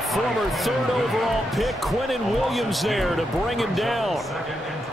The former third overall pick, Quinnen Williams there to bring him down.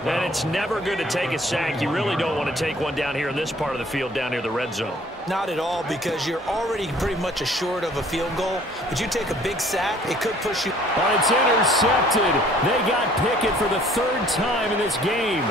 And it's never good to take a sack. You really don't want to take one down here in this part of the field down near the red zone. Not at all because you're already pretty much assured of a field goal. But you take a big sack, it could push you. Oh, it's intercepted. They got Pickett for the third time in this game.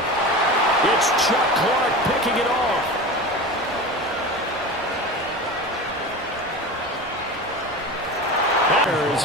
It's Chuck Clark picking it off.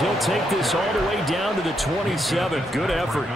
He'll take this all the way down to the 27. Good effort.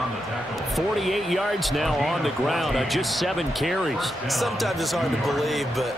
48 yards now on the ground on just seven carries. Sometimes it's hard to believe, but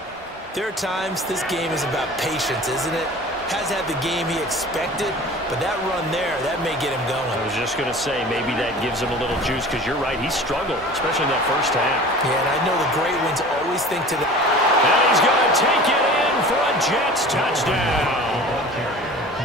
there are times this game is about patience, isn't it? Has had the game he expected, but that run there, that may get him going. I was just going to say, maybe that gives him a little juice because you're right, he struggled, especially in that first half. Yeah, and I know the great ones always think to the... And he's going to take it in for a Jets touchdown.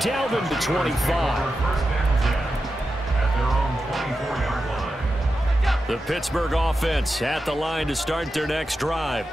Dalvin to 25. The Pittsburgh offense at the line to start their next drive.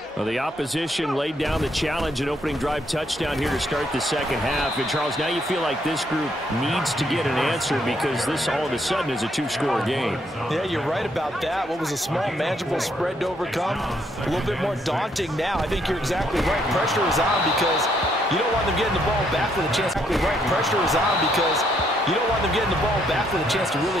Well, the opposition laid down the challenge and opening drive touchdown here to start the second half. And, Charles, now you feel like this group needs to get an answer because this all of a sudden is a two-score game. Yeah, you're right about that. What was a small, manageable spread to overcome, a little bit more daunting now. I think you're exactly right. Pressure is on because you don't want them getting the ball back with a chance. Exactly right. Pressure is on because you don't want them getting the ball back with a chance to really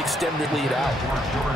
extend the lead out.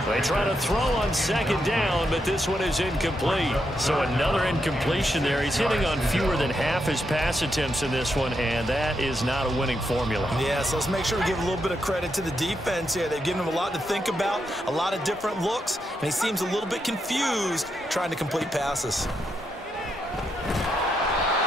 They try to throw on second down, but this one is incomplete. So another incompletion there. He's hitting on fewer than half his pass attempts in this one, and that is not a winning formula. Yeah, so let's make sure we give a little bit of credit to the defense here. They've given him a lot to think about, a lot of different looks, and he seems a little bit confused trying to complete passes.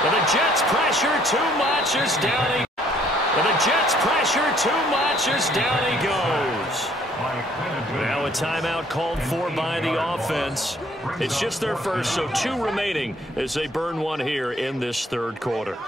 Well, the Jets pressure too much as down he well, the Jets pressure too much as down he goes. Now a timeout called for by the offense. It's just their first, so two remaining as they burn one here in this third quarter.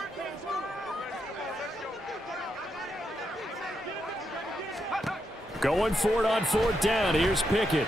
Going for it on fourth down. Here's Pickett.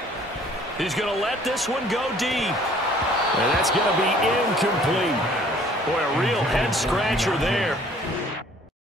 He's going to let this one go deep. And that's going to be incomplete that scratcher there.